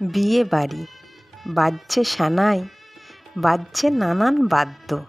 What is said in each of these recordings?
বিয়ে বাড়ি। বাজছে সানাই, বাজছে নানান বাদ্য।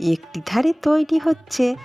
একটি ধারে তৈরি হচ্ছে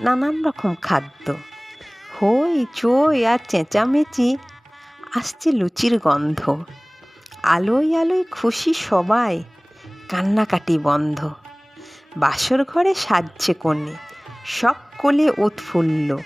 নানান রকম খাদ্য। হই চই আর চেঁচামেচি, আসছে লুচির গন্ধ। আলোয় আলোয় খুশি সবাই, কান্নাকাটি বন্ধ। বাসর ঘরে সাজছে কনে, সব কোলে উৎফুল্ল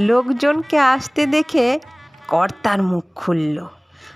লোকজনকে আসতে দেখে কর্তার মুখ খুলল।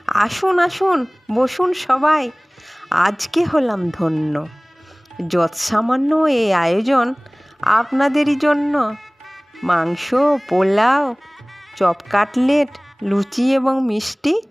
আসুন আসুন, বসুন সবাই। আজকে হলাম ধন্য। যৎ সামান্য এই আয়োজন আপনাদেরই জন্য। মাংস, পোলাও, চপ কাটলেট, লুচি এবং মিষ্টি,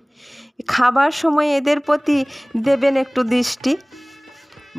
খাবার সময় এদের প্রতি দেবেন একটু দৃষ্টি।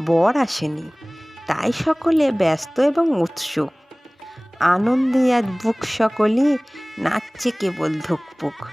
বর আসেনি, তাই সকলে ব্যস্ত এবং উৎসুক আনন্দে আজ বুক সকলেই নাচছে কেবল ধুকপুক।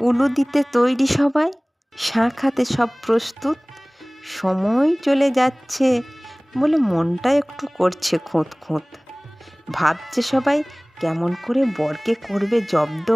উলু দিতে তৈরি সবাই, শাঁখ হাতে সব প্রস্তুত, সময় চলে যাচ্ছে বলে মনটা একটু করছে খুঁত খুঁত। ভাবছে সবাই কেমন করে বরকে করবে জব্দ।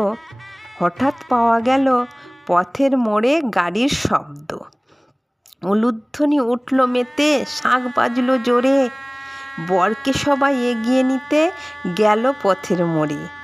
হঠাৎ পাওয়া গেল পথের মোড়ে গাড়ির শব্দ। উলুধ্বনি উঠল মেতে, শাঁখ বাজলো জোরে। বরকে সবাই এগিয়ে নিতে গেল পথের মোড়ে।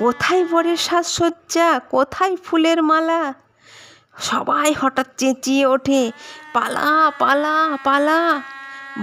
কোথায় বরের সাজসজ্জা? কোথায় ফুলের মালা? সবাই হঠাৎ চেঁচিয়ে ওঠে, পালা পালা পালা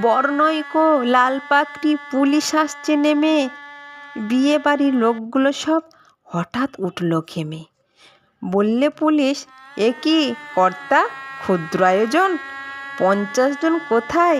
বর্ণয়কো লাল পাকড়ি পুলিশ আসছে নেমে। বিয়ে বাড়ির লোকগুলো সব হঠাৎ উঠল খেমে বললে পুলিশ, এ কি কর্তা, ক্ষুদ্র আয়োজন? পঞ্চাশ জন কোথায়?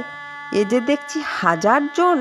এ যে দেখছি হাজার জন।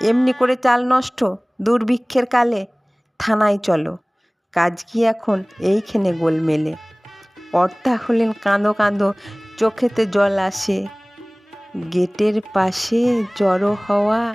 এমনি করে চাল নষ্ট, দুর্ভিক্ষের কালে থানায় চলো। কাজ কি এখন এইখানে গোলমেলে। কর্তা হলেন কাঁদো কাঁদো, চোখেতে জল আসে। গেটের পাশে জড়ো হওয়া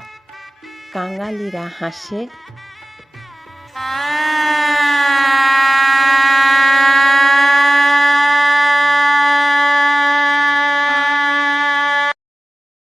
কাঙালিরা হাসে।